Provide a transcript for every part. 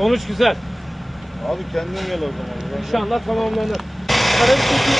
Sonuç güzel. Abi kendin gel o zaman. İnşallah tamamlanır. Karabük'teki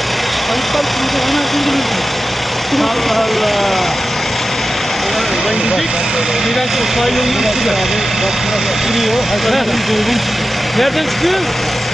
kayıtlar şimdi hemen durduruldu. Allah Allah. Ben gidecek. Çok sahilin çıkıyor. Gidiyor. Hasan'ın üzerinden çıkıyor. Nereden çıkıyor?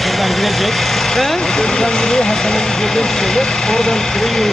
Buradan girecek. He? Buradan gidiyor Hasan'ın üzerinden çıkıyor. Oradan gidiyor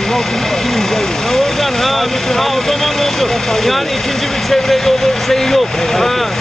oradan ha. Ha o zaman oldu. Yani ikinci bir çevre yolu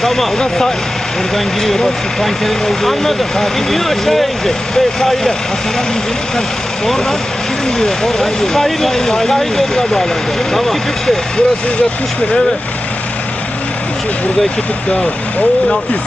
tamam. Oradan sağ... Buradan giriyor. Bak şu tankerin olduğu Anladım. Gidiyor aşağıya inecek. Şey, sahile. Hasan'ın üzerinden karşı. Oradan kimin diyor? Oradan sahil yoluna. Sahil yoluna bağlanacak. Tamam. İki tüp Burası 160 metre. Evet. İki, burada iki tüp daha var. 1600.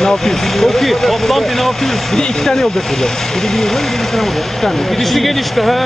1600. Çok iyi. Toplam 1600. Bir de iki tane olacak burada. Biri bir yolda, biri bir tane olacak. İki tane. Gidişli gelişti he.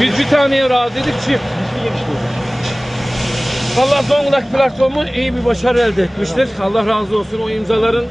Biz bir taneye rahat dedik çift. Allah Zonguldak platformu iyi bir başarı elde etmiştir. Allah razı olsun o imzaların e,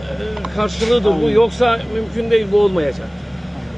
karşılığıdır bu. Yoksa mümkün değil bu olmayacak.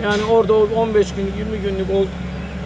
Yani orada o 15 günlük 20 günlük o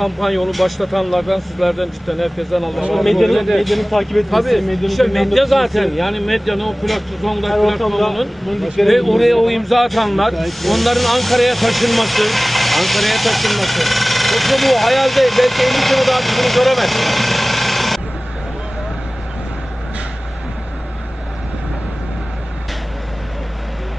kampanyonu başlatanlardan sizlerden cidden herkesten Allah razı olsun. Medyanın, takip etmesi, Tabii medyanın işte medya zaten yani medyanın o plak, Zonguldak platformunun ve oraya o imza atanlar onların Ankara'ya taşınması Ankara'ya taşınması yoksa bu hayalde belki 50 sene daha biz bunu göremez.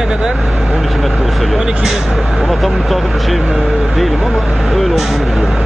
Ne kadar? 12 metre olsa gerek. 12 metre. Ona tam mutabık bir şeyim e, değilim ama öyle olduğunu biliyorum.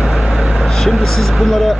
Şimdi siz bunlara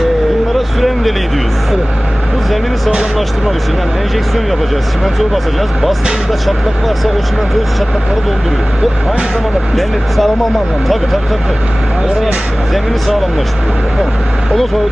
eee Bunlara süren deliği diyoruz. Evet. Bu zemini sağlamlaştırmak için yani enjeksiyon yapacağız, çimentoyu basacağız. Bastığımızda çatlak varsa o çimentoyu çatlakları dolduruyor. o aynı zamanda Yani sağlam anlamında. tabii tabii tabii. tabii. Oranın zemini sağlamlaştırıyor. Tamam. Ondan sonra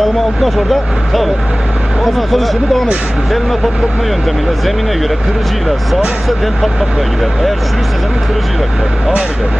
sağlam aldıktan sonra da Tabii. hafif Ondan sonra çalışımı devam ediyor. delme patlatma yöntemiyle zemine göre kırıcıyla sağlamsa del patlatma gider. Eğer çürükse zemin kırıcıyla gider. Ağır gider.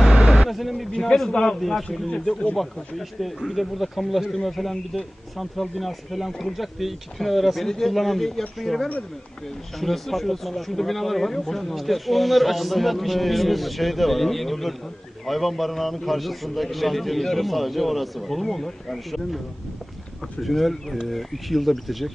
Mesela bir binası var diye söylenildi. O bakıldı. İşte bir de burada kamulaştırma falan bir de santral binası falan kurulacak diye iki tünel arasını kullanamıyor. Yatma yeri vermedi mi? Şurası, şurası, şurada binalar var. İşte onlar açısından bir şey şeyde var. Öbür hayvan barınağının karşısındaki şantiyemizde sadece orası var. Yani şu Tünel 2 yılda bitecek.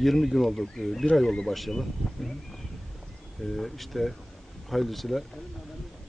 20 gün oldu, 1 ay oldu başlayalı. E, işte hayırlısıyla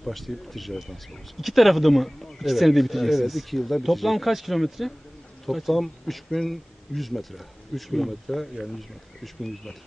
başlayıp bitireceğiz nasıl olursa. İki tarafı da mı? İki Evet, senede bitireceksiniz. Evet, 2 yılda bitecek. Toplam kaç kilometre? Toplam 3100 metre. 3 kilometre yani 100 metre. 3100 metre.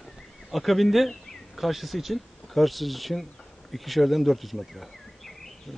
Akabinde karşısı için Karşısı için ikişerden 400 metre.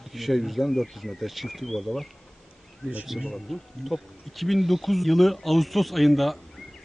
İkişer yüzden 400 metre. Çifti bu arada var. Olabilir. top 2009 yılı Ağustos ayında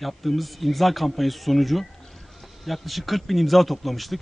yaptığımız imza kampanyası sonucu yaklaşık 40 bin imza toplamıştık.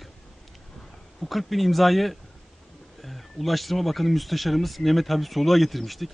Bu 40 bin imzayı e, Ulaştırma Bakanı Müsteşarımız Mehmet Habib Soluğa getirmiştik.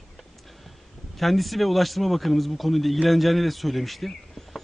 Kendisi ve Ulaştırma Bakanımız bu konuyla ilgileneceğini de söylemişti.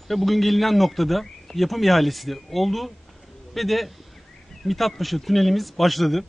Ve bugün gelinen noktada yapım ihalesi de oldu ve de Mithatpaşa tünelimiz başladı.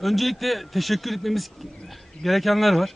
Öncelikle teşekkür etmemiz gerekenler var.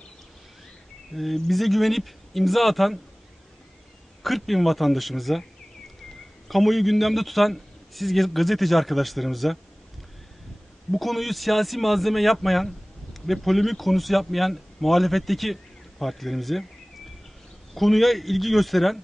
Ee, bize güvenip imza atan 40 bin vatandaşımıza, kamuoyu gündemde tutan siz gazeteci arkadaşlarımıza, bu konuyu siyasi malzeme yapmayan ve polemik konusu yapmayan muhalefetteki partilerimize, konuya ilgi gösteren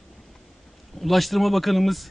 Ulaştırma Bakanımız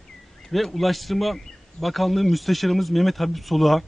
ve Ulaştırma Bakanlığı Müsteşarımız Mehmet Habib Soluğa,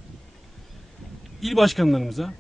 il başkanlarımıza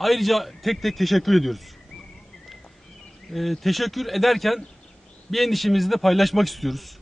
ayrıca tek tek teşekkür ediyoruz. Ee, teşekkür ederken bir endişemizi de paylaşmak istiyoruz.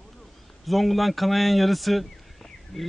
Zonguldak kanayan yarısı e,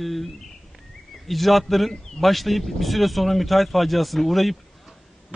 icraatların başlayıp bir süre sonra müteahhit faciasına uğrayıp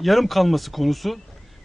yarım kalması konusu.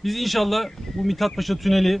Biz inşallah bu Mithatpaşa Tüneli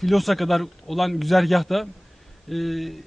Filos'a kadar olan güzergahta e,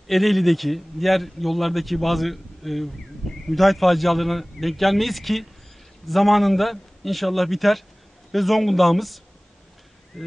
Ereğli'deki, diğer yollardaki bazı e, müteahhit facialarına denk gelmeyiz ki zamanında inşallah biter ve Zonguldak'ımız e,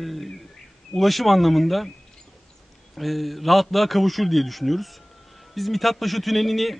ulaşım anlamında e, rahatlığa kavuşur diye düşünüyoruz. Biz Mithatpaşa Tüneli'ni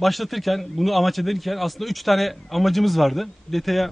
başlatırken, bunu amaç ederken aslında üç tane amacımız vardı. Detaya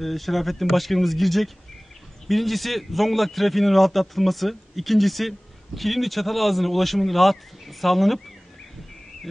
e, Şerafettin Başkanımız girecek. Birincisi Zonguldak trafiğinin rahatlatılması. İkincisi Kilimli Çatalazı'na ulaşımın rahat sağlanıp e,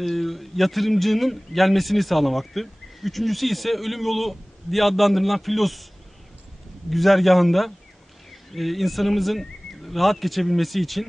yatırımcının gelmesini sağlamaktı. Üçüncüsü ise ölüm yolu diye adlandırılan Filos güzergahında e, insanımızın rahat geçebilmesi için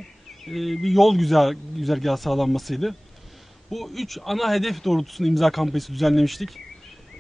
e, bir yol güzel güzergahı sağlanmasıydı. Bu üç ana hedef doğrultusunda imza kampanyası düzenlemiştik.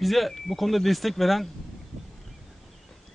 Bize bu konuda destek veren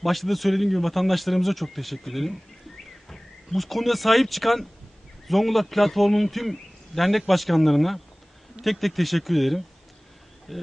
başta da söylediğim gibi vatandaşlarımıza çok teşekkür ederim. Bu konuya sahip çıkan Zonguldak platformunun tüm dernek başkanlarına tek tek teşekkür ederim. Ee,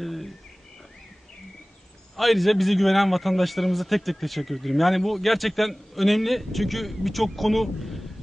ayrıca bize güvenen vatandaşlarımıza tek tek teşekkür ederim. Yani bu gerçekten önemli çünkü birçok konu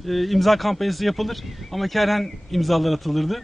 e, imza kampanyası yapılır ama keren imzalar atılırdı.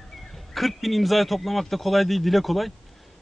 40 bin imzayı toplamak da kolay değil, dile kolay.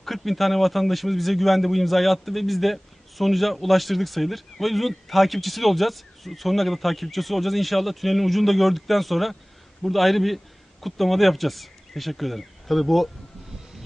40 bin tane vatandaşımız bize güvendi bu imzayı attı ve biz de sonuca ulaştırdık sayılır. O yüzden takipçisi de olacağız. Sonuna kadar takipçisi olacağız. İnşallah tünelin ucunu da gördükten sonra burada ayrı bir kutlamada yapacağız. Teşekkür ederim. Tabii bu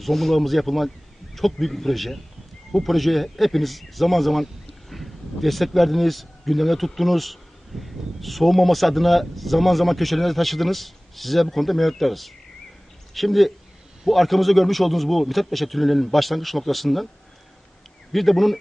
Zonguldak'ımıza yapılan çok büyük bir proje. Bu projeye hepiniz zaman zaman destek verdiniz, gündemde tuttunuz. Soğumaması adına zaman zaman köşelerine taşıdınız. Size bu konuda minnettarız. Şimdi bu arkamızda görmüş olduğunuz bu Mithat Paşa Tüneli'nin başlangıç noktasından bir de bunun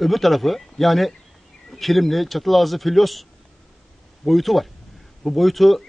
öbür tarafı yani Kilimli, Çatalazı, Filyos boyutu var. Bu boyutu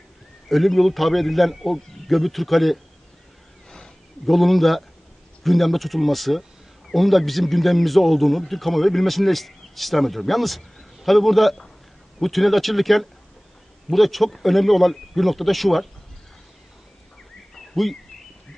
ölüm yolu tabir edilen o Göbü Türkali yolunun da gündemde tutulması, onun da bizim gündemimizde olduğunu bütün kamuoyu bilmesini de ist- istirham ediyorum. Yalnız tabi burada bu tünel açılırken burada çok önemli olan bir noktada şu var. Bu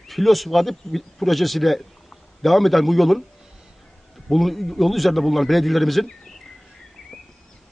Filos Vadi projesiyle devam eden bu yolun bunun yolu üzerinde bulunan belediyelerimizin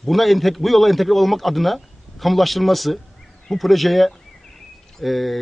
buna entek, bu yola entegre olmak adına kamulaştırılması, bu projeye e,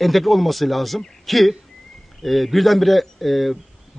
entegre olması lazım ki e, birdenbire e,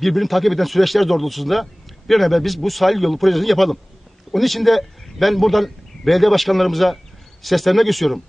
birbirini takip eden süreçler doğrultusunda bir an evvel biz bu sahil yolu projesini yapalım. Onun için de ben buradan belediye başkanlarımıza seslenmek istiyorum.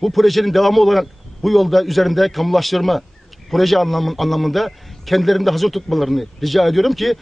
Bu projenin devamı olan bu yolda üzerinde kamulaştırma proje anlamı, anlamında kendilerinde hazır tutmalarını rica ediyorum ki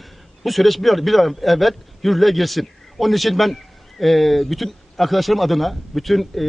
bu süreç bir bir an evvel yürürlüğe girsin. Onun için ben e, bütün arkadaşlarım adına, bütün e,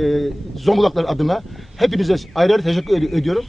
Zonguldaklar adına hepinize ayrı ayrı teşekkür ed- ediyorum.